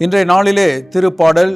இன்றைய நாளிலே திருப்பாடல்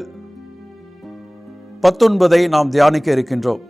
பத்தொன்பதை நாம் தியானிக்க இருக்கின்றோம்.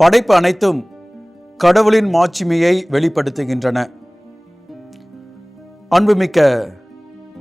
படைப்பு அனைத்தும் கடவுளின் மாட்சிமையை வெளிப்படுத்துகின்றன. அன்புமிக்க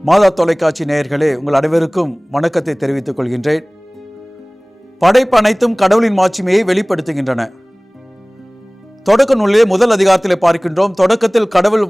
மாதா தொலைக்காட்சி நேயர்களே உங்கள் அனைவருக்கும் வணக்கத்தை தெரிவித்துக் கொள்கின்றேன். படைப்பு அனைத்தும் கடவுளின் மாட்சிமையை வெளிப்படுத்துகின்றன. தொடக்க நூலிலே முதல் அதிகாரத்தில் பார்க்கின்றோம். தொடக்கத்தில் கடவுள்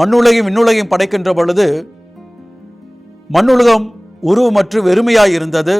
மண்ணுலகையும் விண்ணுலகையும் படைக்கின்ற பொழுது மண்ணுலகம் உருவமற்று வெறுமையாய் இருந்தது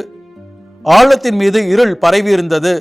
ஆழத்தின் மீது இருள் பரவி இருந்தது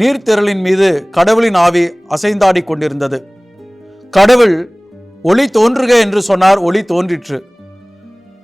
நீர்த்திரளின் மீது கடவுளின் ஆவி அசைந்தாடிக் கொண்டிருந்தது. கடவுள் ஒளி தோன்றுக என்று சொன்னார் ஒளி தோன்றிற்று.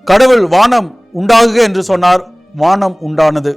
கடவுள் வானம் உண்டாகுக என்று சொன்னார் வானம் உண்டானது.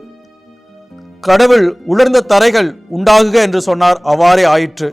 கடவுள் உலர்ந்த தரைகள் உண்டாகுக என்று சொன்னார் அவ்வாறே ஆயிற்று.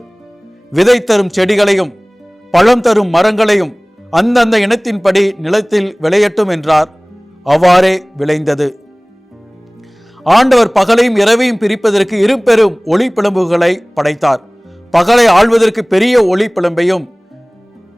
விதை தரும் செடிகளையும் பழம் தரும் மரங்களையும் அந்தந்த இனத்தின்படி நிலத்தில் விளையட்டும் என்றார். அவ்வாறே விளைந்தது. ஆண்டவர் பகலையும் இரவையும் பிரிப்பதற்கு இரு பெரும் ஒளி பிளம்புகளை படைத்தார். பகலை ஆள்வதற்கு பெரிய ஒளி பிளம்பையும்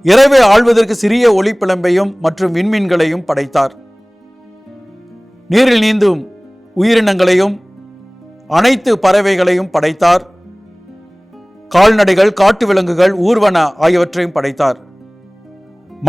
இரவை ஆள்வதற்கு சிறிய ஒளி பிளம்பையும் மற்றும் விண்மீன்களையும் படைத்தார். நீரில் நீந்தும் உயிரினங்களையும் அனைத்து பறவைகளையும் படைத்தார். கால்நடைகள் காட்டு விலங்குகள் ஊர்வன ஆகியவற்றையும் படைத்தார்.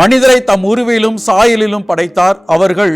மனிதரை தம் உருவிலும் சாயலிலும் படைத்தார். அவர்கள்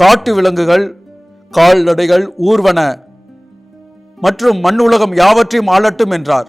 காட்டு விலங்குகள் கால்நடைகள் ஊர்வன மற்றும் மண் உலகம் யாவற்றையும் ஆளட்டும் என்றார்.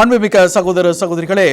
அன்புமிக்க சகோதர சகோதரிகளே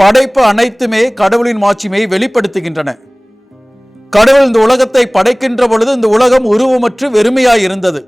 படைப்பு அனைத்துமே கடவுளின் மாட்சிமையை வெளிப்படுத்துகின்றன. கடவுள் இந்த உலகத்தை படைக்கின்ற பொழுது இந்த உலகம் உருவமற்று வெறுமையாய் இருந்தது.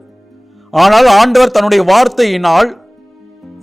ஆனால் ஆண்டவர் தன்னுடைய வார்த்தையினால்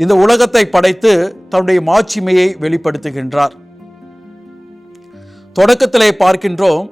இந்த உலகத்தை படைத்து தன்னுடைய மாட்சிமையை வெளிப்படுத்துகின்றார். தொடக்கத்திலே பார்க்கின்றோம்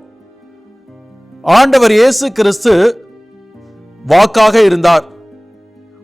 ஆண்டவர் இயேசு கிறிஸ்து வாக்காக இருந்தார்.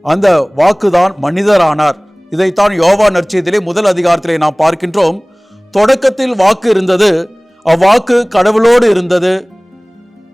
அந்த வாக்குதான் மனிதரானார். இதைத்தான் யோவா நற்செய்தியிலே முதல் அதிகாரத்திலே நாம் பார்க்கின்றோம். தொடக்கத்தில் வாக்கு இருந்தது. அவ்வாக்கு கடவுளோடு இருந்தது.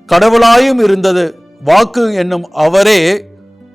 கடவுளாயும் இருந்தது. வாக்கு என்னும் அவரே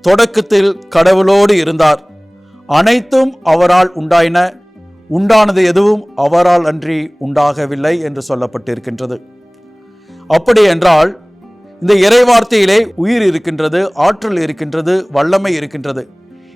தொடக்கத்தில் கடவுளோடு இருந்தார். அனைத்தும் அவரால் உண்டாயின. உண்டானது எதுவும் அவரால் அன்றி உண்டாகவில்லை என்று சொல்லப்பட்டிருக்கின்றது. அப்படி என்றால் இந்த இறைவார்த்தையிலே உயிர் இருக்கின்றது ஆற்றல் இருக்கின்றது வல்லமை இருக்கின்றது.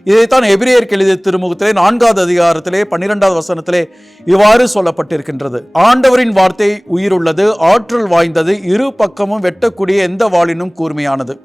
இதைத்தான் எபிரேயர் எழுதிய திருமுகத்திலே நான்காவது அதிகாரத்திலே பன்னிரெண்டாவது வசனத்திலே இவ்வாறு சொல்லப்பட்டிருக்கின்றது. ஆண்டவரின் வார்த்தை உயிருள்ளது ஆற்றல் வாய்ந்தது இரு பக்கமும் வெட்டக்கூடிய எந்த வாளினும் கூர்மையானது.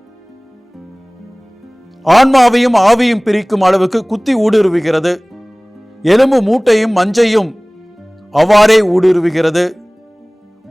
ஆன்மாவையும் ஆவியும் பிரிக்கும் அளவுக்கு குத்தி ஊடுருவுகிறது. எலும்பு மூட்டையும் மஞ்சையும் அவ்வாறே ஊடுருவுகிறது.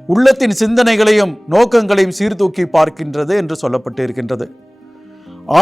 உள்ளத்தின் சிந்தனைகளையும் நோக்கங்களையும் சீர்தூக்கி பார்க்கின்றது என்று சொல்லப்பட்டு இருக்கின்றது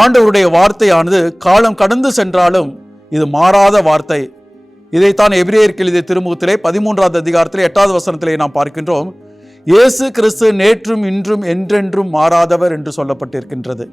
ஆண்டவருடைய வார்த்தையானது காலம் கடந்து சென்றாலும் இது மாறாத வார்த்தை. இதைத்தான் எபிரேயர் எழுதிய திருமுகத்திலே பதிமூன்றாவது அதிகாரத்திலே எட்டாவது வசனத்திலே நாம் பார்க்கின்றோம். இயேசு கிறிஸ்து நேற்றும் இன்றும் என்றென்றும் மாறாதவர் என்று சொல்லப்பட்டிருக்கின்றது.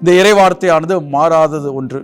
இந்த இறைவார்த்தையானது மாறாதது ஒன்று.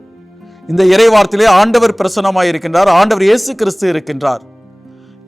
இந்த இறைவார்த்தையிலே ஆண்டவர் பிரசன்னமாய் இருக்கின்றார் ஆண்டவர் இயேசு கிறிஸ்து இருக்கின்றார்.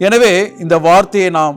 எனவே இந்த வார்த்தையை நாம்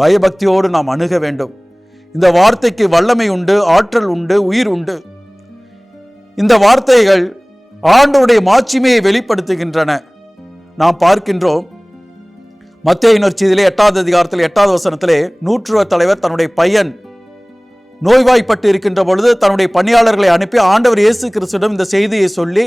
பயபக்தியோடு நாம் அணுக வேண்டும். இந்த வார்த்தைக்கு வல்லமை உண்டு ஆற்றல் உண்டு உயிர் உண்டு. இந்த வார்த்தைகள் ஆண்டவருடைய மாட்சிமையை வெளிப்படுத்துகின்றன. நாம் பார்க்கின்றோம் மத்திய இனர்ச்சியிலே எட்டாவது அதிகாரத்தில் எட்டாவது வசனத்திலே நூற்றுவ தலைவர் தன்னுடைய பையன் நோய்வாய்ப்பட்டு இருக்கின்ற பொழுது தன்னுடைய பணியாளர்களை அனுப்பி ஆண்டவர் இயேசு கிறிஸ்துவிடம் இந்த செய்தியை சொல்லி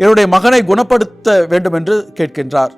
என்னுடைய மகனை குணப்படுத்த வேண்டும் என்று கேட்கின்றார்.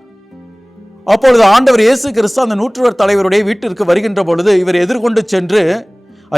அப்பொழுது ஆண்டவர் இயேசு கிறிஸ்து அந்த நூற்றுவர் தலைவருடைய வீட்டிற்கு வருகின்ற பொழுது இவர் எதிர்கொண்டு சென்று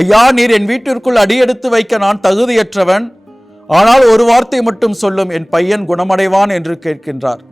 ஐயா நீர் என் வீட்டிற்குள் அடியெடுத்து வைக்க நான் தகுதியற்றவன். ஆனால் ஒரு வார்த்தை மட்டும் சொல்லும் என் பையன் குணமடைவான் என்று கேட்கின்றார்.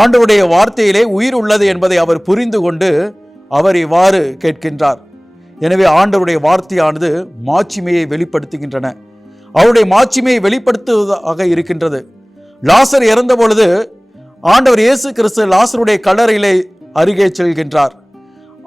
ஆண்டவுடைய வார்த்தையிலே உயிர் உள்ளது என்பதை அவர் புரிந்து கொண்டு அவர் இவ்வாறு கேட்கின்றார். எனவே ஆண்டவருடைய வார்த்தையானது மாட்சிமையை வெளிப்படுத்துகின்றன. அவருடைய மாட்சிமையை வெளிப்படுத்துவதாக இருக்கின்றது. லாசர் இறந்த பொழுது ஆண்டவர் இயேசு கிறிஸ்து லாசருடைய கல்லறையிலே அருகே செல்கின்றார்.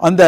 அந்த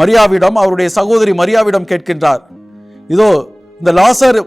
மரியாவிடம் அவருடைய சகோதரி மரியாவிடம் கேட்கின்றார். இதோ இந்த லாசர்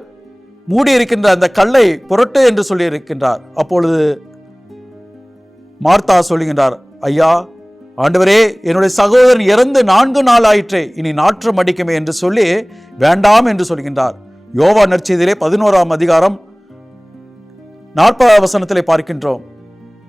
மூடி இருக்கின்ற அந்த கல்லை புரட்டு என்று சொல்லி இருக்கின்றார் அப்பொழுது மார்த்தா சொல்லுகின்றார் ஐயா ஆண்டவரே என்னுடைய சகோதரன் இறந்து நான்கு நாள் ஆயிற்றே இனி நாற்றம் அடிக்குமே என்று சொல்லி வேண்டாம் என்று சொல்கின்றார். யோவா நற்செய்தியிலே பதினோராம் அதிகாரம் நாற்பதாம் வசனத்திலே பார்க்கின்றோம்.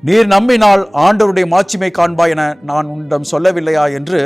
நீர் நம்பினால் ஆண்டவருடைய மாட்சிமை காண்பாய் என நான் உன்னிடம் சொல்லவில்லையா என்று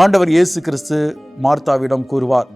ஆண்டவர் இயேசு கிறிஸ்து மார்த்தாவிடம் கூறுவார்.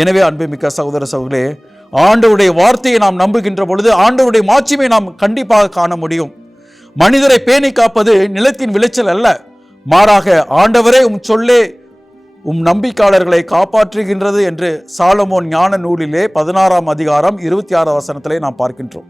எனவே அன்புமிக்க சகோதர சகோதரே ஆண்டவருடைய வார்த்தையை நாம் நம்புகின்ற பொழுது ஆண்டவருடைய மாட்சிமை நாம் கண்டிப்பாக காண முடியும். மனிதரை பேணி காப்பது நிலத்தின் விளைச்சல் அல்ல. மாறாக ஆண்டவரே உம் சொல்லே உம் நம்பிக்கையாளர்களை காப்பாற்றுகின்றது என்று சாலமோன் ஞான நூலிலே பதினாறாம் அதிகாரம் இருபத்தி ஆறாம் வசனத்திலே நாம் பார்க்கின்றோம்.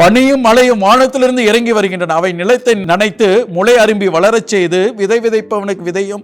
பனியும் மழையும் வானத்திலிருந்து இறங்கி வருகின்றன. அவை நிலத்தை நனைத்து முளை அரும்பி வளரச் செய்து விதை விதைப்பவனுக்கு விதையும்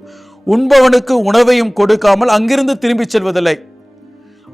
உண்பவனுக்கு உணவையும் கொடுக்காமல் அங்கிருந்து திரும்பிச் செல்வதில்லை.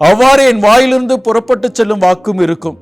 அவ்வாறு என் வாயிலிருந்து புறப்பட்டு செல்லும் வாக்கும் இருக்கும்.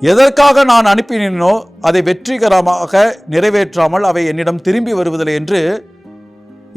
எதற்காக நான் அனுப்பினேனோ அதை வெற்றிகரமாக நிறைவேற்றாமல் அவை என்னிடம் திரும்பி வருவதில்லை என்று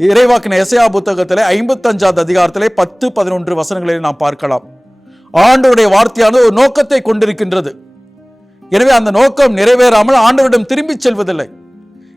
இறைவாக்கின எசையா புத்தகத்தில் ஐம்பத்தஞ்சாவது அதிகாரத்திலே பத்து பதினொன்று வசனங்களை நாம் பார்க்கலாம். ஆண்டோடைய வார்த்தையானது ஒரு நோக்கத்தை கொண்டிருக்கின்றது. எனவே அந்த நோக்கம் நிறைவேறாமல் ஆண்டவரிடம் திரும்பிச் செல்வதில்லை.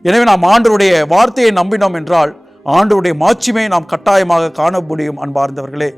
எனவே நாம் ஆண்டவருடைய வார்த்தையை நம்பினோம் என்றால் ஆண்டவருடைய மாட்சிமை நாம் கட்டாயமாக காண முடியும் அன்பார்ந்தவர்களே.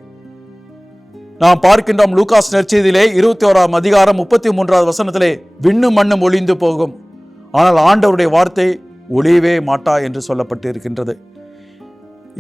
நாம் பார்க்கின்றோம் லூகாஸ் நெற்செய்தியிலே இருபத்தி ஓராம் அதிகாரம் முப்பத்தி மூன்றாவது வசனத்திலே விண்ணும் மண்ணும் ஒளிந்து போகும். ஆனால் ஆண்டவருடைய வார்த்தை ஒளியவே மாட்டா என்று சொல்லப்பட்டு இருக்கின்றது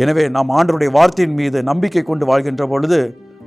எனவே நாம் ஆண்டவருடைய வார்த்தையின் மீது நம்பிக்கை கொண்டு வாழ்கின்ற பொழுது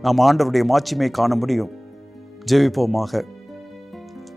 நாம் ஆண்டவருடைய மாட்சிமை காண முடியும். ஜெயிப்போமாக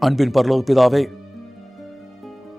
அன்பின் பரலோக பிதாவே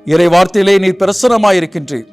இறை வார்த்தையிலே நீர் பிரசனமாயிருக்கின்றீர்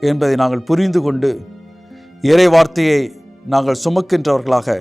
என்பதை நாங்கள் புரிந்து கொண்டு இறை வார்த்தையை நாங்கள் சுமக்கின்றவர்களாக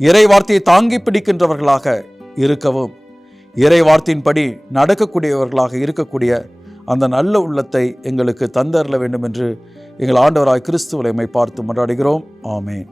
இறை வார்த்தையை தாங்கி பிடிக்கின்றவர்களாக இருக்கவும் இறை வார்த்தையின்படி நடக்கக்கூடியவர்களாக இருக்கக்கூடிய அந்த நல்ல உள்ளத்தை எங்களுக்கு தந்தரல வேண்டும் என்று எங்கள் ஆண்டவராய் கிறிஸ்துவலை பார்த்து மன்றாடுகிறோம். ஆமேன்.